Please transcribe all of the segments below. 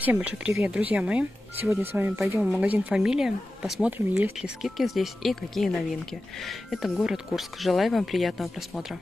Всем большой привет, друзья мои! Сегодня с вами пойдем в магазин «Фамилия», посмотрим, есть ли скидки здесь и какие новинки. Это город Курск. Желаю вам приятного просмотра.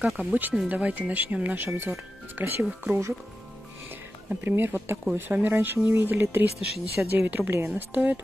Как обычно, давайте начнем наш обзор с красивых кружек. Например, вот такую с вами раньше не видели. 369 рублей она стоит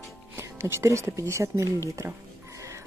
на 450 миллилитров.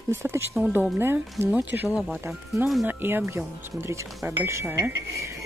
Достаточно удобная, но тяжеловато. Но она и объем. Смотрите, какая большая.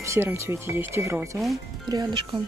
В сером цвете есть и в розовом рядышком.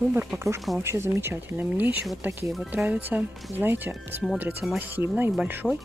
Выбор по кружкам вообще замечательный. Мне еще вот такие вот нравятся. Знаете, смотрится массивно и большой,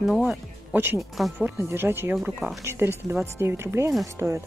но очень комфортно держать ее в руках. 429 рублей она стоит.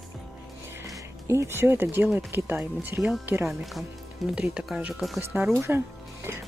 И все это делает Китай. Материал керамика. Внутри такая же, как и снаружи.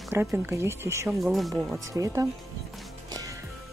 Крапинка есть еще голубого цвета.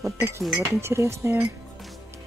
Вот такие вот интересные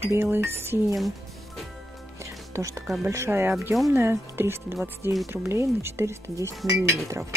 белые с синим. Тоже такая большая объемная. 329 рублей на 410 миллилитров.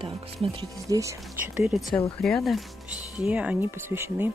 Так, смотрите, здесь 4 целых ряда. Все они посвящены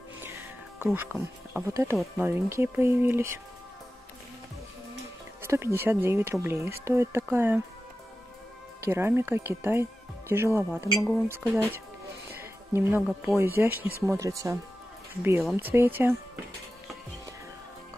кружкам. А вот это вот новенькие появились. 159 рублей стоит такая керамика Китай. Тяжеловато, могу вам сказать. Немного поизящнее смотрится в белом цвете.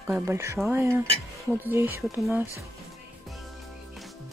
Какая большая. Вот здесь вот у нас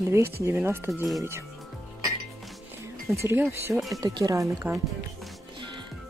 299. Материал все это керамика.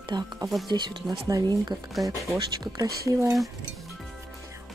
Так, а вот здесь вот у нас новинка. Какая кошечка красивая.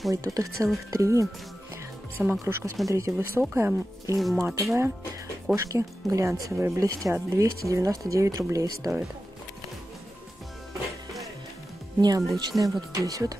Ой, тут их целых три. Сама кружка, смотрите, высокая и матовая. Кошки глянцевые, блестят. 299 рублей стоит необычная вот здесь вот.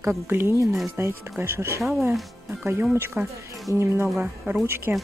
Как глиняная, знаете, такая шершавая, а каемочка и немного ручки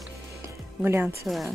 глянцевая.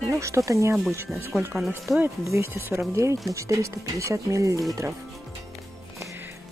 Ну, что-то необычное. Сколько она стоит? 249 на 450 миллилитров.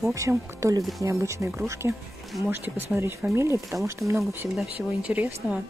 В общем, кто любит необычные кружки, можете посмотреть фамилии, потому что много всегда всего интересного.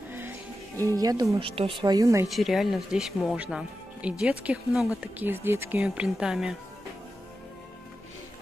И я думаю, что свою найти реально здесь можно. И детских много такие с детскими принтами.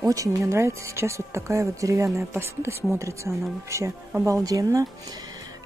Очень мне нравится сейчас вот такая вот деревянная посуда. Смотрится она вообще обалденно.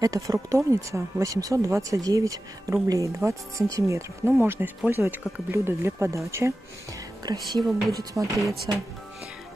Это фруктовница 829 рублей, 20 сантиметров. Ну, можно использовать как и блюдо для подачи. Красиво будет смотреться.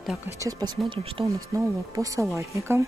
Так, а сейчас посмотрим, что у нас нового по салатникам.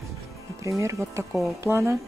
Например, вот такого плана.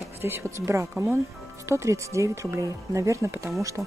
Так, здесь вот с браком он 139 рублей. Наверное, потому что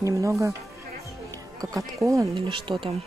немного как отколон или что там.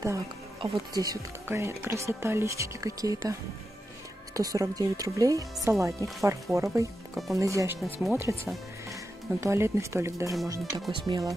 Так, а вот здесь вот какая красота, листики какие-то. 149 рублей. Салатник фарфоровый. Как он изящно смотрится. На туалетный столик даже можно такой смело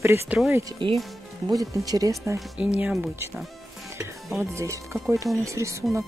пристроить. И будет интересно и необычно. А вот здесь вот какой-то у нас рисунок.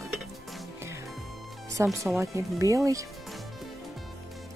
Сам салатник белый.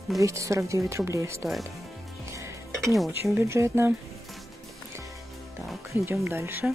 249 рублей стоит. Не очень бюджетно. Так, идем дальше.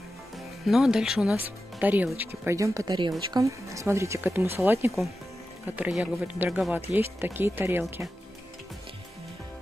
Ну а дальше у нас тарелочки. Пойдем по тарелочкам. Смотрите, к этому салатнику, который я говорю дороговат, есть такие тарелки.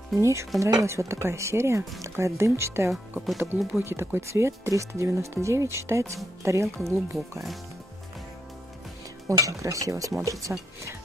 Мне еще понравилась вот такая серия, такая дымчатая, какой-то глубокий такой цвет, 399, считается тарелка глубокая. Очень красиво смотрится.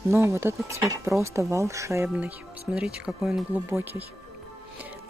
Но вот этот цвет просто волшебный. Смотрите, какой он глубокий.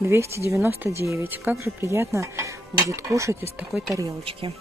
299. Как же приятно будет кушать из такой тарелочки.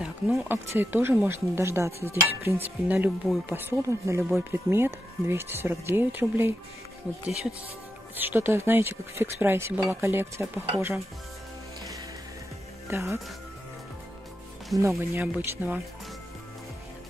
Так, ну акции тоже можно дождаться здесь, в принципе, на любую посуду, на любой предмет. 249 рублей. Вот здесь вот что-то, знаете, как в фикс прайсе была коллекция похожа. Так, много необычного.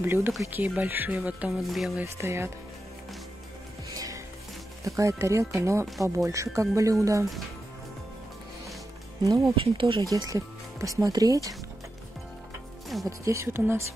Блюда какие большие, вот там вот белые стоят. Такая тарелка, но побольше, как блюдо. Ну, в общем, тоже, если посмотреть, вот здесь вот у нас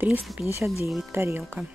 359 тарелка.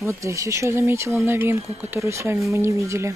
Вот здесь еще заметила новинку, которую с вами мы не видели.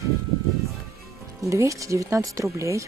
219 рублей.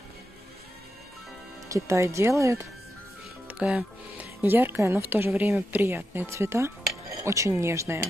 Китай делает. Такая яркая, но в то же время приятные цвета. Очень нежная.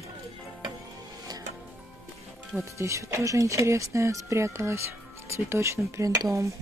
Вот здесь вот тоже интересная спряталась цветочным принтом.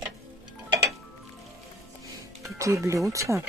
Такие блюдца.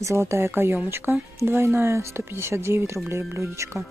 Золотая каемочка двойная, 159 рублей блюдечко.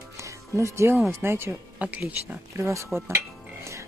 Но сделано, знаете, отлично, превосходно.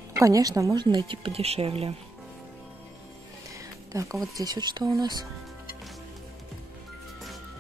Ну, конечно, можно найти подешевле. Так, а вот здесь вот что у нас?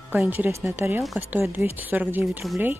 Какая интересная тарелка, стоит 249 рублей.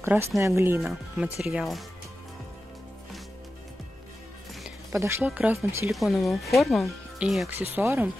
Красная глина материал. Подошла к разным силиконовым формам и аксессуарам.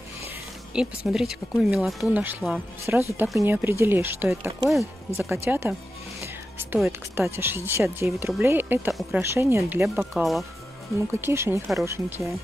И посмотрите, какую милоту нашла. Сразу так и не определишь, что это такое за котята. Стоит, кстати, 69 рублей. Это украшения для бокалов. Ну, какие же они хорошенькие.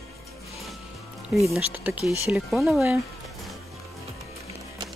Видно, что такие силиконовые.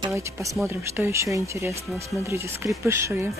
Давайте посмотрим, что еще интересного. Смотрите, скрипыши,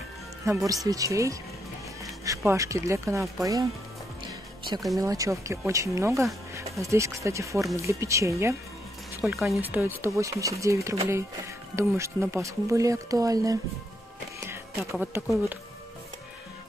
набор свечей, шпажки для канапе, всякой мелочевки очень много. А здесь, кстати, формы для печенья. Сколько они стоят? 189 рублей. Думаю, что на Пасху были актуальны. Так, а вот такой вот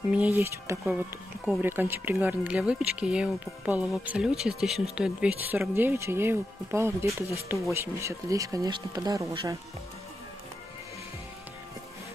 у меня есть вот такой вот коврик антипригарный для выпечки. Я его покупала в Абсолюте. Здесь он стоит 249, а я его покупала где-то за 180. Здесь, конечно, подороже.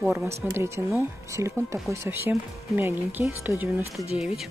Форма, смотрите, но силикон такой совсем мягенький, 199.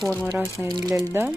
Формы разные для льда,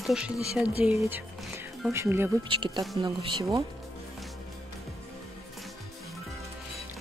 169. В общем, для выпечки так много всего.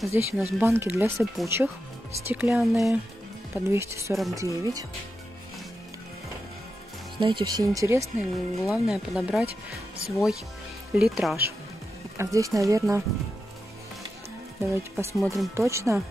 Здесь у нас банки для сыпучих стеклянные по 249. Знаете, все интересные. Главное подобрать свой литраж. А здесь, наверное, давайте посмотрим точно.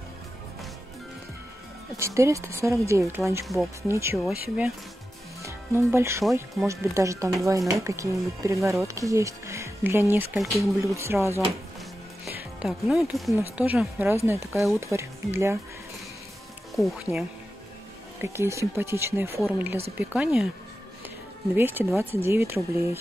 449 ланчбокс. Ничего себе. Ну, большой. Может быть, даже там двойной. Какие-нибудь перегородки есть для нескольких блюд сразу. Так, ну и тут у нас тоже разная такая утварь для кухни. Какие симпатичные формы для запекания. 229 рублей.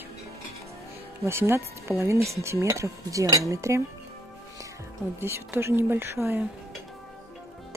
18,5 сантиметров в диаметре. Вот здесь вот тоже небольшая.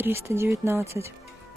319.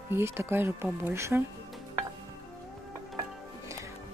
Есть такая же побольше.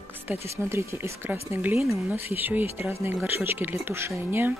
Кстати, смотрите, из красной глины у нас еще есть разные горшочки для тушения.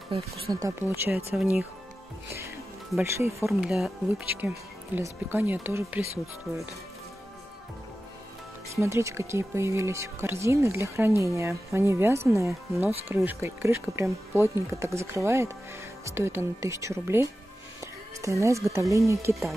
Какая вкуснота получается в них. Большие формы для выпечки, для запекания тоже присутствуют. Смотрите, какие появились корзины для хранения. Они вязаные, но с крышкой. Крышка прям плотненько так закрывает. Стоит она 1000 рублей. Страна изготовления Китай.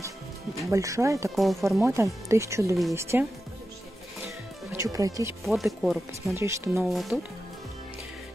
Большая, такого формата 1200. Хочу пройтись по декору, посмотреть, что нового тут.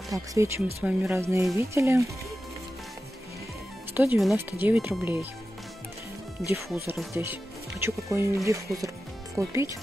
Так, свечи мы с вами разные видели. 199 рублей. Диффузор здесь. Хочу какой-нибудь диффузор купить.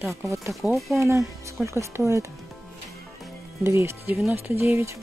Так, а вот такого плана сколько стоит? 299.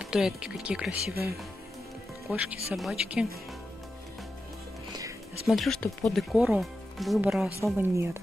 Статуэтки какие красивые. Кошки, собачки. Я смотрю, что по декору выбора особо нет.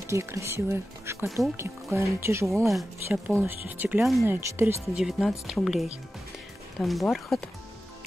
Какие красивые шкатулки, какая она тяжелая, вся полностью стеклянная, 419 рублей. Там бархат,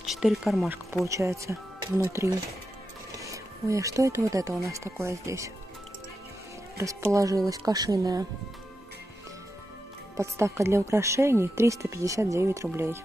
4 кармашка получается внутри. Ой, а что это вот это у нас такое здесь? Расположилась кашиная. Подставка для украшений 359 рублей.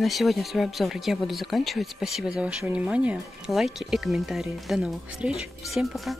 На сегодня свой обзор я буду заканчивать. Спасибо за ваше внимание, лайки и комментарии. До новых встреч. Всем пока.